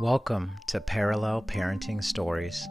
Welcome to Parallel Parenting Stories,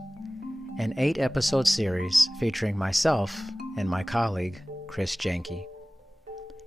an eight episode series featuring myself and my colleague, Chris Jenke.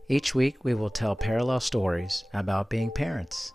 Each week, we will tell parallel stories about being parents.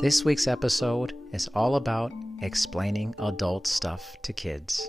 This week's episode is all about explaining adult stuff to kids.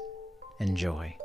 Enjoy.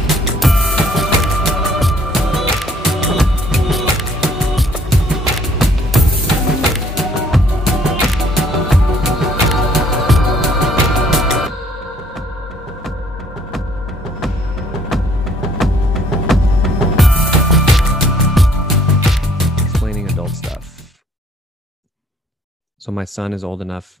So my son is old enough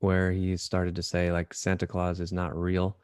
where he started to say like Santa Claus is not real.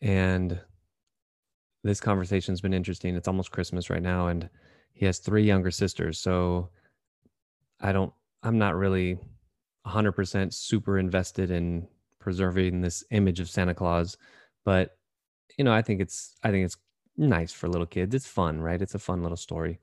And this conversation's been interesting. It's almost Christmas right now and he has three younger sisters. So I don't I'm not really 100% super invested in preserving this image of Santa Claus, but you know, I think it's I think it's nice for little kids. It's fun, right? It's a fun little story.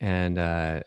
And uh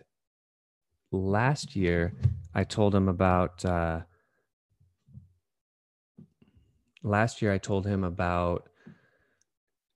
last year I told him about uh, last year I told him about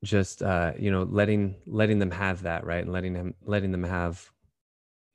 just uh, you know letting letting them have that right? And letting him letting them have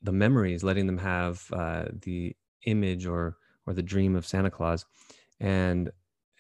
the memories letting them have uh, the image or or the dream of Santa Claus. And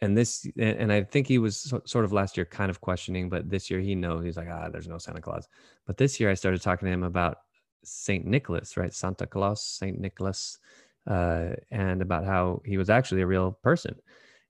and this and I think he was sort of last year kind of questioning but this year he knows. He's like ah there's no Santa Claus. But this year I started talking to him about Saint Nicholas, right? Santa Claus, Saint Nicholas, uh, and about how he was actually a real person,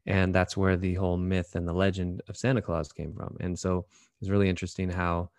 and that's where the whole myth and the legend of Santa Claus came from. And so it's really interesting how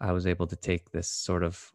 I was able to take this sort of,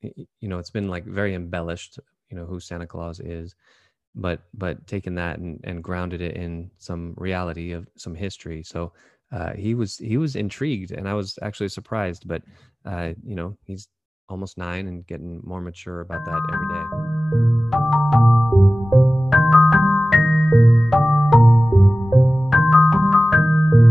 you know, it's been like very embellished, you know, who Santa Claus is, but but taking that and, and grounded it in some reality of some history. So uh, he was he was intrigued, and I was actually surprised. But uh, you know, he's almost nine and getting more mature about that every day.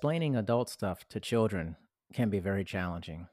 Explaining adult stuff to children can be very challenging.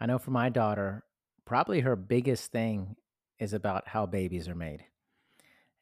I know for my daughter, probably her biggest thing is about how babies are made.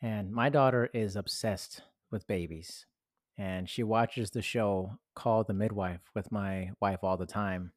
And my daughter is obsessed with babies. And she watches the show called The Midwife with my wife all the time.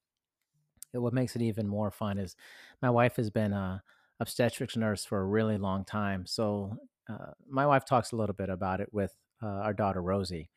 What makes it even more fun is my wife has been a obstetrics nurse for a really long time. So uh, my wife talks a little bit about it with uh, our daughter Rosie.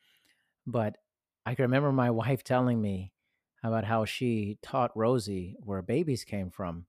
But I can remember my wife telling me about how she taught Rosie where babies came from.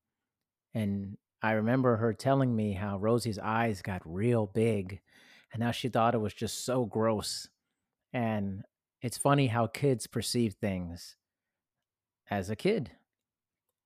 And I remember her telling me how Rosie's eyes got real big and how she thought it was just so gross. And it's funny how kids perceive things as a kid.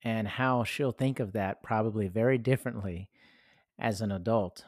and how she'll think of that probably very differently as an adult.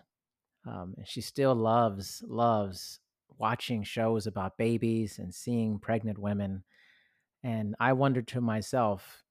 Um, she still loves loves watching shows about babies and seeing pregnant women. And I wondered to myself,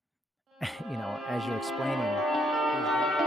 you know, as you're explaining.